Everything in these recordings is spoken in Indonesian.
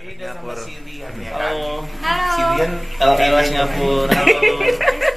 Sirian ya kan? Halo. Halo. Sirian LKL Singapura. Halo.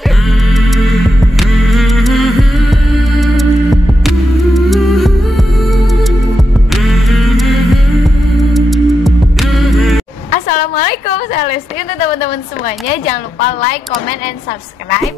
Assalamualaikum, saya Lesti untuk teman-teman semuanya. Jangan lupa like, comment, and subscribe.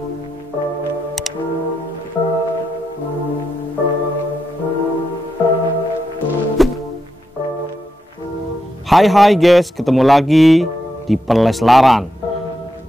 Hai hai guys, ketemu lagi di Perleslaran.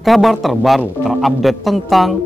Kabar terbaru terupdate tentang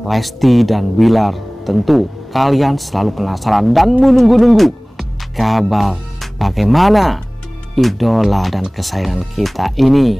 Lesti dan Bilar. Tentu kalian selalu penasaran dan menunggu-nunggu kabar bagaimana idola dan kesayangan kita ini.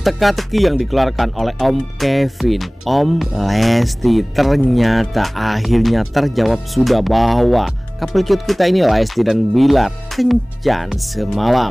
Teka-teki yang dikeluarkan oleh Om Kevin, Om Lesti ternyata akhirnya terjawab sudah bahwa couple cute kita ini Lesti dan Bilar kencan semalam.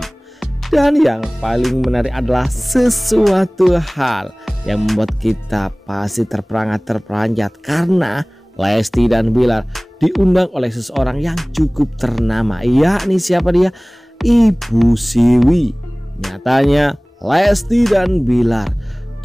Dan yang paling menarik adalah sesuatu hal yang membuat kita pasti terperangat terperanjat karena Lesti dan Bilar diundang oleh seseorang yang cukup ternama yakni siapa dia? Ibu Siwi. Nyatanya Lesti dan Bilar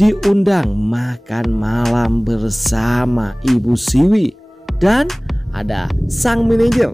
diundang makan malam bersama Ibu Siwi dan ada sang manajer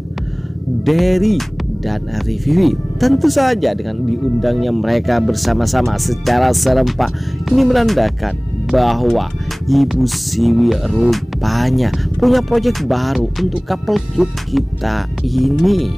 Derry dan Rivivi. Tentu saja dengan diundangnya mereka bersama-sama secara serempak ini menandakan bahwa Ibu Siwi rupanya punya proyek baru untuk couple cute kita ini.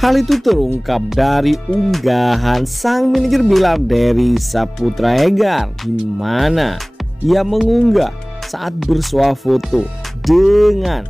Hal itu terungkap dari unggahan sang manajer Bilar dari Saputra Egar di mana ia mengunggah saat bersuah foto dengan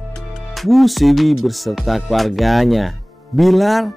Bu Siwi beserta keluarganya Bilar,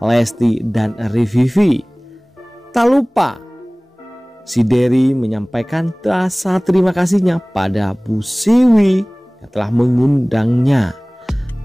Lesti dan Rivivi. Tak lupa si Derry menyampaikan rasa terima kasihnya pada Bu Siwi yang telah mengundangnya.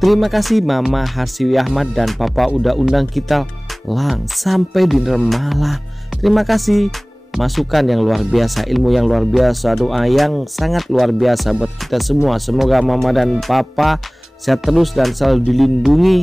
Terima kasih Mama Harsiwi Ahmad dan Papa udah undang kita lang sampai dinner malah. Terima kasih masukan yang luar biasa, ilmu yang luar biasa, doa yang sangat luar biasa buat kita semua. Semoga Mama dan Papa sehat terus dan selalu dilindungi.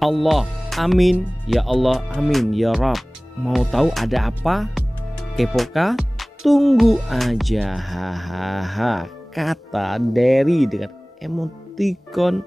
Allah, amin. Ya Allah, amin. Ya Rab. Mau tahu ada apa? Kepoka? Tunggu aja. Hahaha. Kata Derry dengan emotikon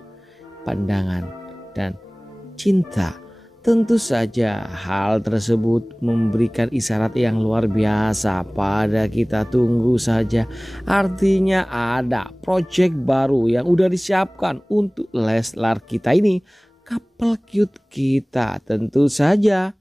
pandangan dan cinta. Tentu saja hal tersebut memberikan isyarat yang luar biasa pada kita tunggu saja. Artinya ada project baru yang udah disiapkan untuk Leslar kita ini. Couple cute kita tentu saja.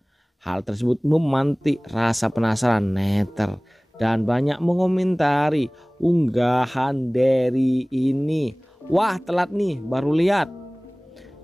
Hal tersebut memantik rasa penasaran netter dan banyak mengomentari unggahan dari ini. Wah telat nih baru lihat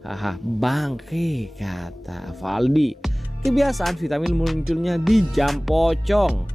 Haha, bangke kata Valdi. Kebiasaan vitamin munculnya di jam pocong.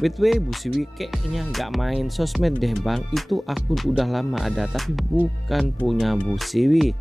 Btw Bu Siwi kayaknya nggak main sosmed deh bang. Itu akun udah lama ada tapi bukan punya Bu Siwi.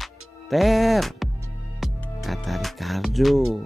Ter, kata Ricardo.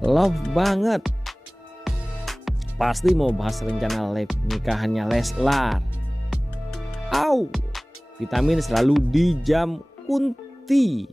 Love banget. Pasti mau bahas rencana lab nikahannya Leslar. Au, vitamin selalu di jam kunti.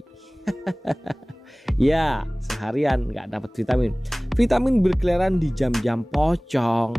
ya, seharian nggak dapat vitamin. Vitamin berkeliaran di jam-jam pocong.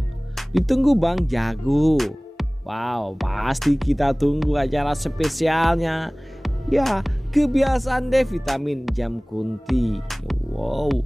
Ditunggu Bang Jago. Wow, pasti kita tunggu acara spesialnya. Ya, kebiasaan deh vitamin jam kunti. Wow.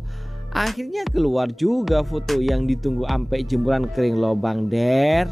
Akhirnya keluar juga foto yang ditunggu sampai jemuran kering loh Bang Der.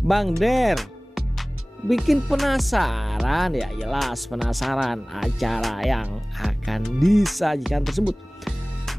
Bang Der, bikin penasaran ya jelas penasaran acara yang akan disajikan tersebut.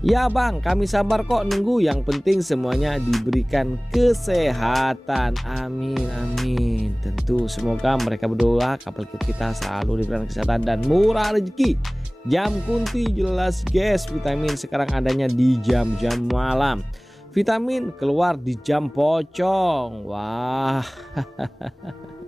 Ya bang kami sabar kok nunggu. Yang penting semuanya diberikan kesehatan. Amin amin. Tentu semoga mereka berdua couple kita selalu diberikan kesehatan dan murah rezeki. Jam kunti jelas guys vitamin sekarang adanya di jam-jam malam. Vitamin keluar di jam pocong. Wah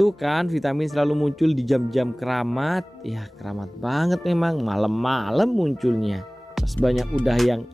Tuh kan vitamin selalu muncul di jam-jam keramat. Ya keramat banget memang malam-malam munculnya. Pas banyak udah yang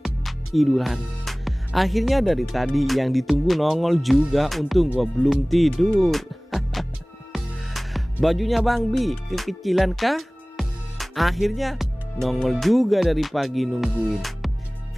tiduran. Akhirnya dari tadi yang ditunggu nongol juga untung gua belum tidur. Bajunya Bang Bi kekecilan kah? Akhirnya nongol juga dari pagi nungguin.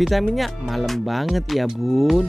Vitaminnya malam banget ya bun.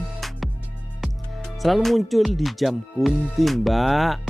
Selalu muncul di jam kunti mbak.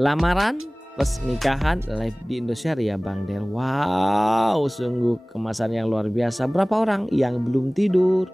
Lamaran plus nikahan live di Indosiar ya Bang Der. Wow sungguh kemasan yang luar biasa. Berapa orang yang belum tidur?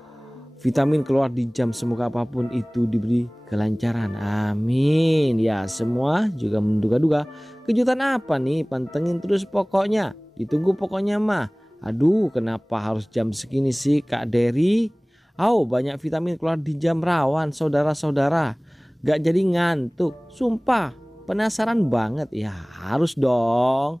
Vitamin keluar di jam semoga apa pun itu diberi kelancaran. Amin. Ya semua juga menduga-duga kejutan apa nih? Pantengin terus pokoknya. Ditunggu pokoknya mah. Aduh kenapa harus jam segini sih Kak Derry? Oh banyak vitamin keluar di jam rawan saudara-saudara. Gak jadi ngantuk. Sumpah penasaran banget. Ya harus dong.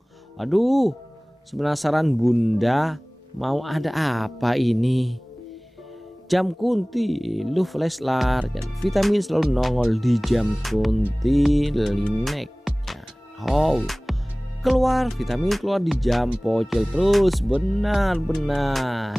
Aduh penasaran bunda mau ada apa ini? jam kunti lu flashlar kan vitamin selalu nongol di jam kunti linek ya. oh keluar vitamin keluar di jam pocel terus benar-benar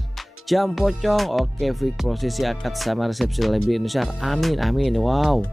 jam pocong oke fit prosesi akad sama resepsi lebih Indonesia amin amin wow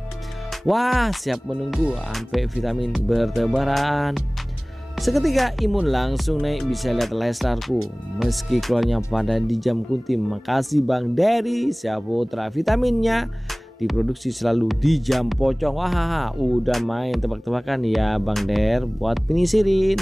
wah siap menunggu sampai vitamin bertebaran Seketika imun langsung naik bisa lihat Lestarku meski keluarnya pada di jam kunti. Makasih Bang Derry Siaputra vitaminnya diproduksi selalu di jam pocong. Wah, udah main tebak-tebakan ya Bang Der buat penisirin.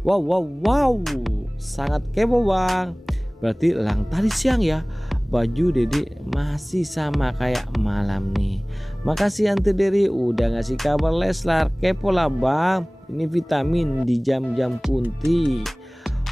Wow, wow, wow, sangat kepo Bang. Berarti lang tadi siang ya baju Dedi masih sama kayak malam nih. Makasih Ante Derry udah ngasih kabar Leslar. Kepo lah Bang. Ini vitamin di jam-jam kunti.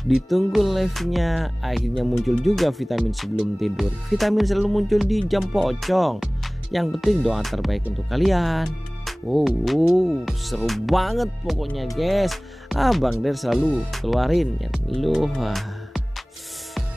Ditunggu live-nya. Akhirnya muncul juga vitamin sebelum tidur. Vitamin selalu muncul di jam pocong. Yang penting doa terbaik untuk kalian. Wow, seru banget pokoknya guys. Abang Der selalu keluarin. Ya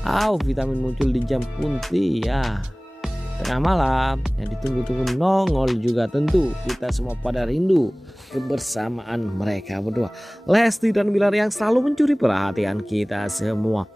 Oh, vitamin muncul di jam kunti ya. Tengah malam yang ditunggu-tunggu nongol juga tentu. Kita semua pada rindu kebersamaan mereka berdua. Lesti dan Bilar yang selalu mencuri perhatian kita semua.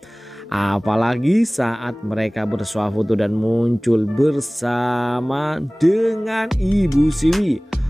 Apalagi saat mereka bersuah foto dan muncul bersama dengan Ibu Siwi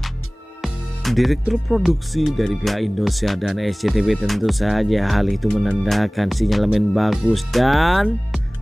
Direktur produksi dari pihak Indosiar dan SCTV tentu saja hal itu menandakan sinyalemen bagus dan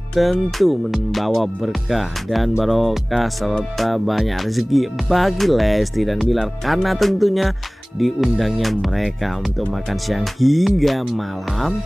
tentu membawa berkah dan barokah serta banyak rezeki bagi Lesti dan Bilar karena tentunya diundangnya mereka untuk makan siang hingga malam.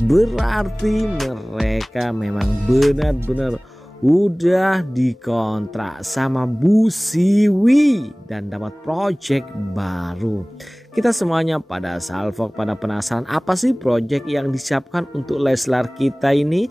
Berarti mereka memang benar-benar udah dikontrak sama Bu Siwi dan dapat project baru. Kita semuanya pada salvok pada penasaran apa sih project yang disiapkan untuk Leslar kita ini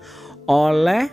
oleh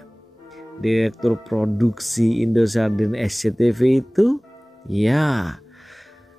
Direktur Produksi Indosiar dan SCTV itu ya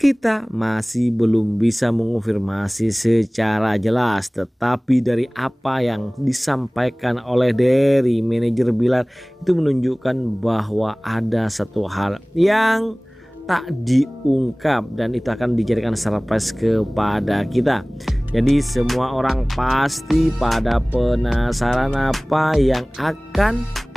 kita masih belum bisa mengonfirmasi secara jelas tetapi dari apa yang disampaikan oleh dari manajer Bilar itu menunjukkan bahwa ada satu hal yang tak diungkap dan itu akan dijadikan surprise kepada kita. Jadi semua orang pasti pada penasaran apa yang akan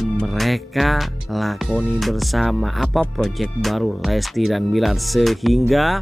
mereka lakoni bersama apa proyek baru Lesti dan Bilar sehingga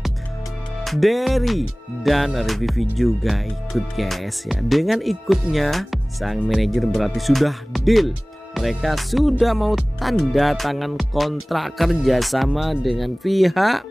Derry dan Revivi juga ikut guys ya dengan ikutnya sang manajer berarti sudah deal mereka sudah mau tanda tangan kontrak kerjasama dengan pihak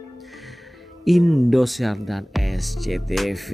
Indosiar dan SCTV.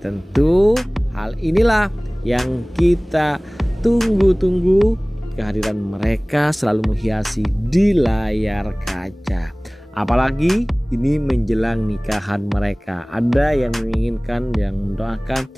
Tentu hal inilah yang kita tunggu-tunggu kehadiran mereka selalu menghiasi di layar kaca. Apalagi ini menjelang nikahan mereka. Ada yang menginginkan, yang mendoakan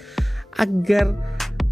agar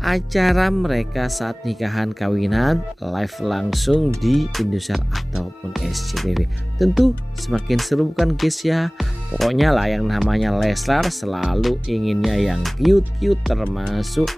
acara mereka saat nikahan kawinan live langsung di Indosiar ataupun SCTV tentu semakin seru bukan guys ya pokoknya lah yang namanya Leslar selalu inginnya yang cute-cute termasuk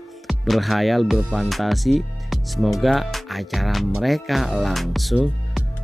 berhayal berfantasi semoga acara mereka langsung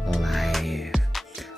live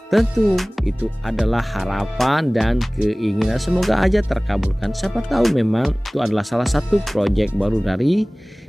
Tentu itu adalah harapan dan keinginan semoga aja terkabulkan. Siapa tahu memang itu adalah salah satu proyek baru dari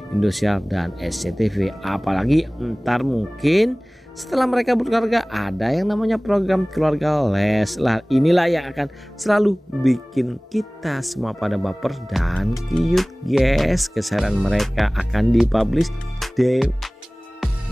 Indosiar dan SCTV. Apalagi entar mungkin setelah mereka berkeluarga ada yang namanya program keluarga Leslar. Inilah yang akan selalu bikin kita semua pada baper dan cute guys. Kesaran mereka akan dipublish di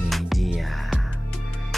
media.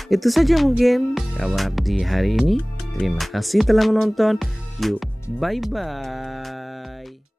Itu saja mungkin kabar di hari ini. Terima kasih telah menonton. Yuk, bye bye.